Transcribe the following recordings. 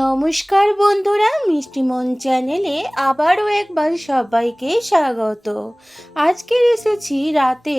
নমস্কার বন্ধুরা মিষ্টিমন চ্যানেলে আবারও একবার সবাইকে স্বাগত। আজকে এসেছি রাতে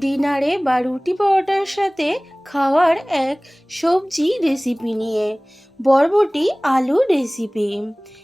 ডিনারে বা রুটি পরোটার সাথে খাওয়ার এক সবজি রেসিপি নিয়ে, বরবটি আলু রেসিপি।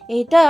এটা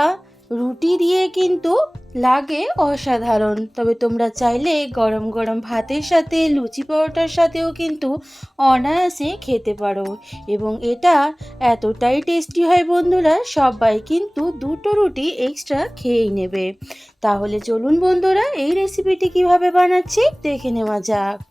রুটি দিয়ে কিন্তু লাগে অসাধারণ। তবে তোমরা চাইলে গরম গরম ভাতের সাথে, লুচি পরোটার সাথেও কিন্তু অনায়াসে খেতে পারো। এবং এটা এতটাই টেস্টি হয় বন্ধুরা, সবাই কিন্তু দুটো রুটি এক্সট্রা খেয়েই নেবে। তাহলে চলুন বন্ধুরা, এই রেসিপিটি কীভাবে বানাচ্ছি দেখে নেওয়া যাক।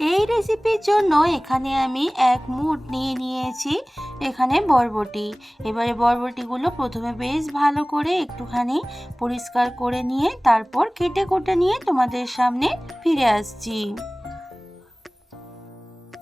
এই রেসিপির জন্য এখানে আমি এক মুঠ নিয়ে নিয়েছি এখানে বরবটি। এবারে বরবটিগুলো প্রথমে বেশ ভালো করে একটুখানি পরিষ্কার করে নিয়ে তারপর কেটে কুটে নিয়ে তোমাদের সামনে ফিরে আসছি।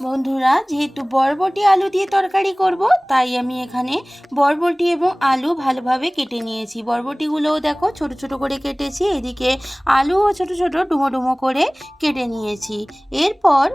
বন্ধুরা, যেহেতু বরবটি আলু দিয়ে তরকারি করব, তাই আমি এখানে বরবটি এবং আলু ভালোভাবে কেটে নিয়েছি। বরবটিগুলোও দেখো, ছোট ছোট করে কেটেছি, এদিকে আলুও ছোট ছোট ডুমো ডুমো করে কেটে নিয়েছি। এরপর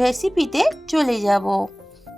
রেসিপিতে চলে যাব।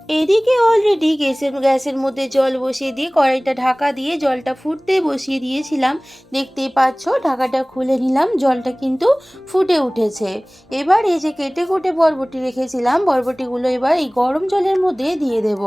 এদিকে অলরেডি গ্যাসের গ্যাসের মধ্যে জল বসিয়ে দিয়ে কড়াইটা ঢাকা দিয়ে জলটা ফুটতে বসিয়ে দিয়েছিলাম। দেখতেই পাচ্ছ, ঢাকাটা খুলে নিলাম, জলটা কিন্তু ফুটে উঠেছে। এবার এই যে কেটে কুটে বরবটি রেখেছিলাম, বরবটিগুলো এবার এই গরম জলের মধ্যে দিয়ে দেব।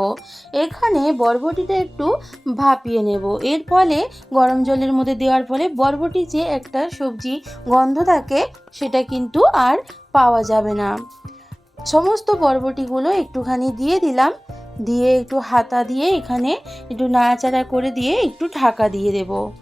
এখানে বরবটিটা একটু ভাপিয়ে নেব। এর ফলে গরম জলের মধ্যে দেওয়ার ফলে বরবটি যে একটা সবজি গন্ধ থাকে, সেটা কিন্তু আর পাওয়া যাবে না। সমস্ত বরবটিগুলো একটুখানি দিয়ে দিলাম। দিয়ে একটু হাতা দিয়ে এখানে একটু নাড়াচাড়া করে দিয়ে একটু ঢাকা দিয়ে দেব।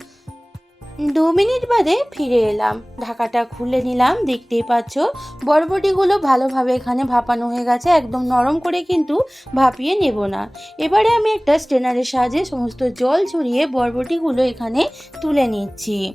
দু মিনিট বাদে ফিরে এলাম। ঢাকাটা খুলে নিলাম। দেখতেই পাচ্ছ বরবটিগুলো ভালোভাবে এখানে ভাপানো হয়ে গেছে। একদম নরম করে কিন্তু ভাপিয়ে নেব না। এবারে আমি একটা স্টেনারের সাহায্যে সমস্ত জল ছড়িয়ে বরবটিগুলো এখানে তুলে নিচ্ছি।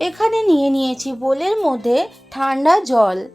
এখানে নিয়ে নিয়েছি বোলের মধ্যে ঠান্ডা জল।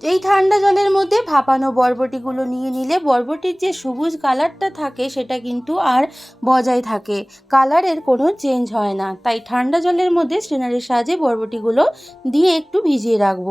এই ঠান্ডা জলের মধ্যে ভাপানো বরবটিগুলো নিয়ে নিলে বরবটির যে সবুজ কালারটা থাকে সেটা কিন্তু আর বজায় থাকে। কালারের কোনো চেঞ্জ হয় না। তাই ঠান্ডা জলের মধ্যে স্ট্রেনারের সাহায্যে বরবটিগুলো দিয়ে একটু ভিজিয়ে রাখব।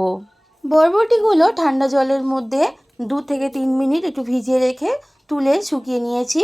বরবটিগুলো ঠান্ডা জলের মধ্যে দু থেকে তিন মিনিট একটু ভিজিয়ে রেখে তুলে শুকিয়ে নিয়েছি।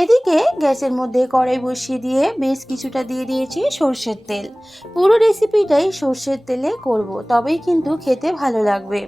এদিকে গ্যাসের মধ্যে কড়াই বসিয়ে দিয়ে বেশ কিছুটা দিয়ে দিয়েছি সর্ষের তেল। পুরো রেসিপিটাই সর্ষের তেলে করব, তবেই কিন্তু খেতে ভালো লাগবে।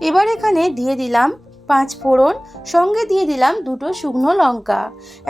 এবার এখানে দিয়ে দিলাম পাঁচ ফোড়ন, সঙ্গে দিয়ে দিলাম দুটো শুকনো লঙ্কা।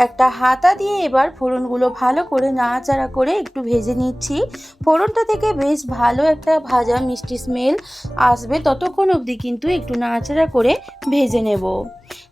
একটা হাতা দিয়ে এবার ফোড়নগুলো ভালো করে নাড়াচাড়া করে একটু ভেজে নিচ্ছি। ফোড়নটা থেকে বেশ ভালো একটা ভাজা মিষ্টি স্মেল আসবে, ততক্ষণ অবধি কিন্তু একটু নাড়াচাড়া করে ভেজে নেব।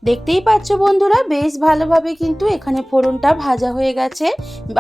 দেখতেই পাচ্ছ বন্ধুরা, বেশ ভালোভাবে কিন্তু এখানে ফোড়নটা ভাজা হয়ে গেছে।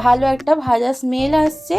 ভালো একটা ভাজা স্মেল আসছে।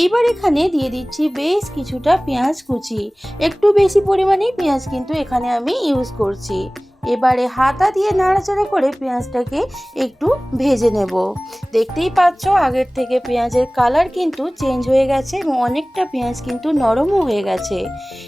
এইবার এখানে দিয়ে দিচ্ছি বেশ কিছুটা পেঁয়াজ কুচি। একটু বেশি পরিমাণেই পেঁয়াজ কিন্তু এখানে আমি ইউজ করছি। এবারে হাতা দিয়ে নাড়াচাড়া করে পেঁয়াজটাকে একটু ভেজে নেব। দেখতেই পাচ্ছ, আগের থেকে পেঁয়াজের কালার কিন্তু চেঞ্জ হয়ে গেছে এবং অনেকটা পেঁয়াজ কিন্তু নরমও হয়ে গেছে।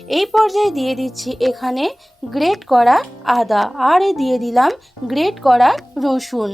এই পর্যায়ে দিয়ে দিচ্ছি এখানে গ্রেট করা আদা। আর দিয়ে দিলাম গ্রেট করা রসুন।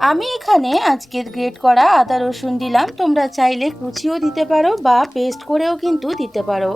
আমি এখানে আজকের গ্রেট করা আদা রসুন দিলাম। তোমরা চাইলে কুচিও দিতে পারো বা পেস্ট করেও কিন্তু দিতে পারো।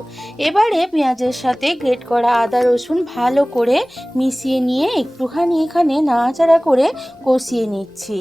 এবারে পেঁয়াজের সাথে গ্রেট করা আদা রসুন ভালো করে মিশিয়ে নিয়ে একটুখানি এখানে নাড়াচাড়া করে কষিয়ে নিচ্ছি।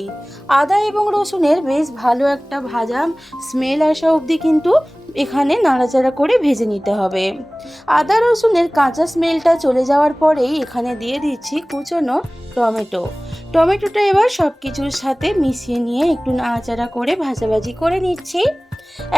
আদা এবং রসুনের বেশ ভালো একটা ভাজা স্মেল আসা অবধি কিন্তু এখানে নাড়াচাড়া করে ভেজে নিতে হবে। আদা রসুনের কাঁচা স্মেলটা চলে যাওয়ার পরেই এখানে দিয়ে দিচ্ছি কুচনো টমেটো। টমেটোটা এবার সব কিছুর সাথে মিশিয়ে নিয়ে একটু নাড়াচাড়া করে ভাজাভাজি করে নিচ্ছি।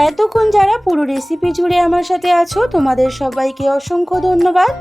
এতক্ষণ যারা পুরো রেসিপি জুড়ে আমার সাথে আছো, তোমাদের সবাইকে অসংখ্য ধন্যবাদ।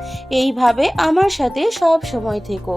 এইভাবে আমার সাথে সব সময় থেকো।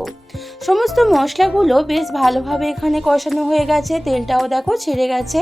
সমস্ত মশলাগুলো বেশ ভালোভাবে এখানে কষানো হয়ে গেছে, তেলটাও দেখো ছেড়ে গেছে।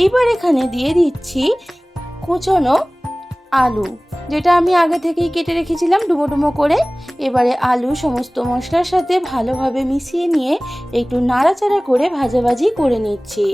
এইবার এখানে দিয়ে দিচ্ছি কুচনো আলু, যেটা আমি আগে থেকেই কেটে রেখেছিলাম ডুমো ডুমো করে। এবারে আলু সমস্ত মশলার সাথে ভালোভাবে মিশিয়ে নিয়ে একটু নাড়াচাড়া করে ভাজাভাজি করে নিচ্ছি।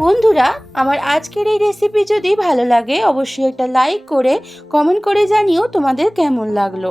বন্ধুরা, আমার আজকের এই রেসিপি যদি ভালো লাগে, অবশ্যই একটা লাইক করে কমেন্ট করে জানিও তোমাদের কেমন লাগল।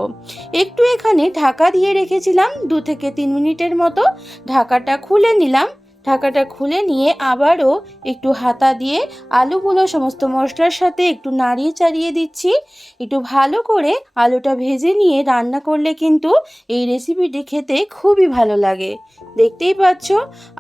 একটু এখানে ঢাকা দিয়ে রেখেছিলাম, দু থেকে তিন মিনিটের মতো। ঢাকাটা খুলে নিলাম। ঢাকাটা খুলে নিয়ে আবারও একটু হাতা দিয়ে আলুগুলো সমস্ত মশলার সাথে একটু নাড়িয়ে চাড়িয়ে দিচ্ছি। একটু ভালো করে আলুটা ভেজে নিয়ে রান্না করলে কিন্তু এই রেসিপিটি খেতে খুবই ভালো লাগে। দেখতেই পাচ্ছ,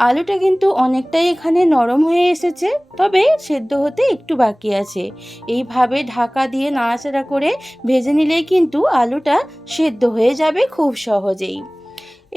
আলুটা কিন্তু অনেকটাই এখানে নরম হয়ে এসেছে, তবে সেদ্ধ হতে একটু বাকি আছে। এইভাবে ঢাকা দিয়ে নাড়াচাড়া করে ভেজে নিলেই কিন্তু আলুটা সেদ্ধ হয়ে যাবে খুব সহজেই।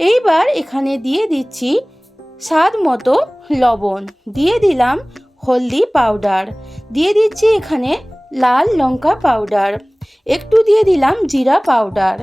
এইবার এখানে দিয়ে দিচ্ছি স্বাদ মতো লবণ। দিয়ে দিলাম হলদি পাউডার। দিয়ে দিচ্ছি এখানে লাল লঙ্কা পাউডার। একটু দিয়ে দিলাম জিরা পাউডার।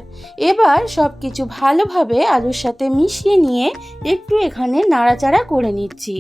এবার সব কিছু ভালোভাবে আলুর সাথে মিশিয়ে নিয়ে একটু এখানে নাড়াচাড়া করে নিচ্ছি।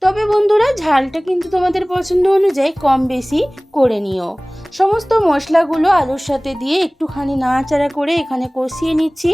তবে বন্ধুরা, ঝালটা কিন্তু তোমাদের পছন্দ অনুযায়ী কম বেশি করে নিও। সমস্ত মশলাগুলো আলুর সাথে দিয়ে একটুখানি নাড়াচাড়া করে এখানে কষিয়ে নিচ্ছি।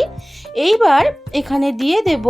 এইবার এখানে দিয়ে দেব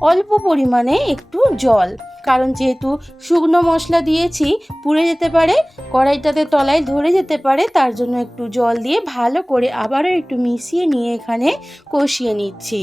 অল্প পরিমাণে একটু জল। কারণ যেহেতু শুকনো মশলা দিয়েছি, পুড়ে যেতে পারে, কড়াইটাতে তলায় ধরে যেতে পারে, তার জন্য একটু জল দিয়ে ভালো করে আবারও একটু মিশিয়ে নিয়ে এখানে কষিয়ে নিচ্ছি।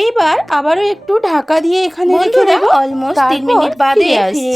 এইবার আবারও একটু ঢাকা দিয়ে এখানে রেখে দেবো। অলমোস্ট তিন মিনিট বাদে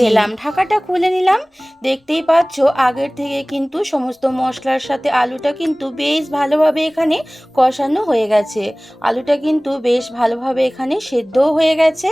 এলাম ঢাকাটা খুলে নিলাম। দেখতেই পাচ্ছ আগের থেকে কিন্তু সমস্ত মশলার সাথে আলুটা কিন্তু বেশ ভালোভাবে এখানে কষানো হয়ে গেছে। আলুটা কিন্তু বেশ ভালোভাবে এখানে সেদ্ধও হয়ে গেছে।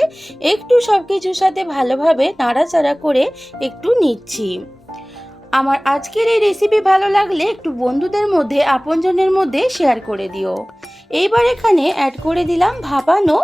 একটু সব কিছুর সাথে ভালোভাবে নাড়াচাড়া করে একটু নিচ্ছি। আমার আজকের এই রেসিপি ভালো লাগলে একটু বন্ধুদের মধ্যে আপনজনের মধ্যে শেয়ার করে দিও। এইবার এখানে অ্যাড করে দিলাম ভাপানো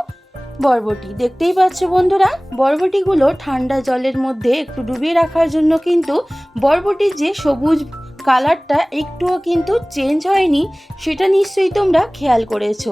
বরবটি। দেখতেই পাচ্ছ বন্ধুরা, বরবটিগুলো ঠান্ডা জলের মধ্যে একটু ডুবিয়ে রাখার জন্য কিন্তু বরবটির যে সবুজ কালারটা একটুও কিন্তু চেঞ্জ হয়নি, সেটা নিশ্চয়ই তোমরা খেয়াল করেছ।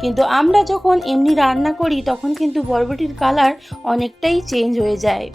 কিন্তু আমরা যখন এমনি রান্না করি, তখন কিন্তু বরবটির কালার অনেকটাই চেঞ্জ হয়ে যায়।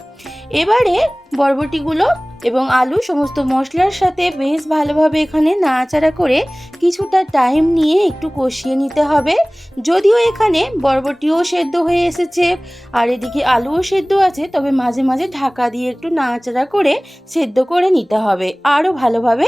এবারে বরবটিগুলো এবং আলু সমস্ত মশলার সাথে বেশ ভালোভাবে এখানে নাড়াচাড়া করে কিছুটা টাইম নিয়ে একটু কষিয়ে নিতে হবে। যদিও এখানে বরবটিও সেদ্ধ হয়ে এসেছে। আর এদিকে আলুও সেদ্ধ আছে, তবে মাঝে মাঝে ঢাকা দিয়ে একটু নাড়াচাড়া করে সেদ্ধ করে নিতে হবে। আরও ভালোভাবে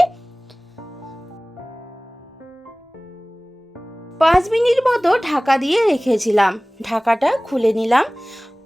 পাঁচ মিনিট মতো ঢাকা দিয়ে রেখেছিলাম। ঢাকাটা খুলে নিলাম।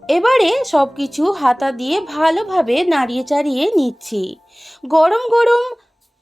এবারে সব কিছু হাতা দিয়ে ভালোভাবে নাড়িয়ে চাড়িয়ে নিচ্ছি। গরম গরম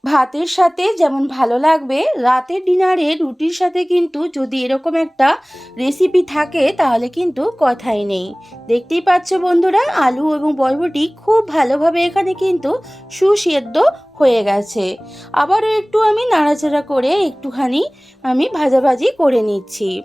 ভাতের সাথে যেমন ভালো লাগবে, রাতের ডিনারে রুটির সাথে কিন্তু যদি এরকম একটা রেসিপি থাকে তাহলে কিন্তু কথাই নেই। দেখতেই পাচ্ছ বন্ধুরা, আলু এবং বরবটি খুব ভালোভাবে এখানে কিন্তু সুসেদ্ধ হয়ে গেছে। আবারও একটু আমি নাড়াচাড়া করে একটুখানি আমি ভাজাভাজি করে নিচ্ছি।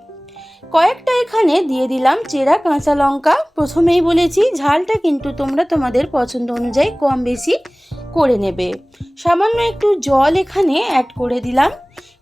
কয়েকটা এখানে দিয়ে দিলাম চেরা, কাঁচা লঙ্কা। প্রথমেই বলেছি, ঝালটা কিন্তু তোমরা তোমাদের পছন্দ অনুযায়ী কম বেশি করে নেবে। সামান্য একটু জল এখানে অ্যাড করে দিলাম।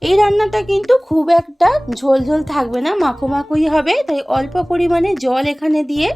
এই রান্নাটা কিন্তু খুব একটা ঝোল ঝোল থাকবে না মাখো মাখোই হবে। তাই অল্প পরিমাণে জল এখানে দিয়ে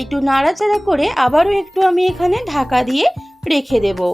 একটু নাড়াচাড়া করে আবারও একটু আমি এখানে ঢাকা দিয়ে রেখে দেবো।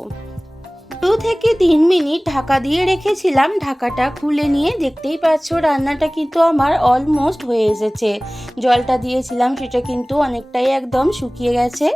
দু থেকে তিন মিনিট ঢাকা দিয়ে রেখেছিলাম। ঢাকাটা খুলে নিয়ে দেখতেই পাচ্ছ, রান্নাটা কিন্তু আমার অলমোস্ট হয়ে এসেছে। জলটা দিয়েছিলাম, সেটা কিন্তু অনেকটাই একদম শুকিয়ে গেছে।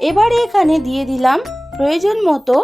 এবারে এখানে দিয়ে দিলাম প্রয়োজন মতো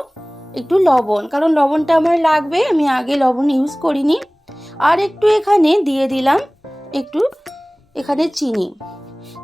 একটু লবণ, কারণ লবণটা আমার লাগবে, আমি আগে লবণ ইউজ করিনি। আর একটু এখানে দিয়ে দিলাম একটু এখানে চিনি।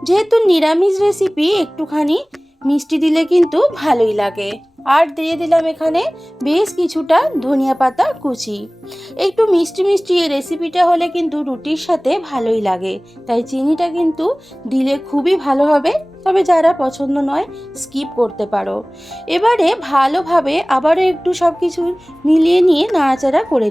যেহেতু নিরামিষ রেসিপি একটুখানি মিষ্টি দিলে কিন্তু ভালোই লাগে। আর দিয়ে দিলাম এখানে বেশ কিছুটা ধনিয়া পাতা কুচি। একটু মিষ্টি মিষ্টি এই রেসিপিটা হলে কিন্তু রুটির সাথে ভালোই লাগে। তাই চিনিটা কিন্তু দিলে খুবই ভালো হবে। তবে যারা পছন্দ নয় স্কিপ করতে পারো। এবারে ভালোভাবে আবারও একটু সব কিছু মিলিয়ে নিয়ে নাড়াচাড়া করে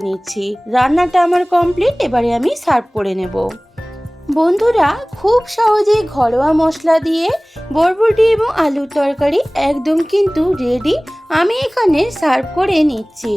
নিচ্ছি। রান্নাটা আমার কমপ্লিট এবারে আমি সার্ভ করে নেব। বন্ধুরা খুব সহজেই ঘরোয়া মশলা দিয়ে বরবটি এবং আলুর তরকারি একদম কিন্তু রেডি আমি এখানে সার্ভ করে নিচ্ছি।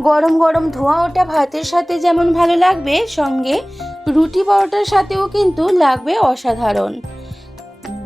গরম গরম ধোঁয়া ওটা ভাতের সাথে যেমন ভালো লাগবে, সঙ্গে রুটি পরোটার সাথেও কিন্তু লাগবে অসাধারণ।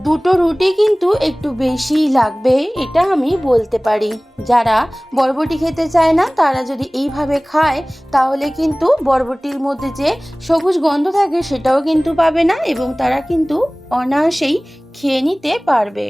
দুটো রুটি কিন্তু একটু বেশিই লাগবে, এটা আমি বলতে পারি। যারা বরবটি খেতে চায় না, তারা যদি এইভাবে খায়, তাহলে কিন্তু বরবটির মধ্যে যে সবুজ গন্ধ থাকে, সেটাও কিন্তু পাবে না এবং তারা কিন্তু অনায়াসেই খেয়ে নিতে পারবে।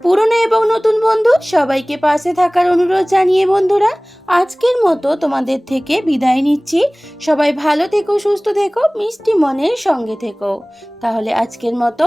পুরনো এবং নতুন বন্ধু, সবাইকে পাশে থাকার অনুরোধ জানিয়ে বন্ধুরা, আজকের মতো তোমাদের থেকে বিদায় নিচ্ছি। সবাই ভালো থেকো, সুস্থ থেকো, মিষ্টি মনের সঙ্গে থেকো। তাহলে আজকের মতো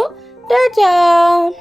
đồ.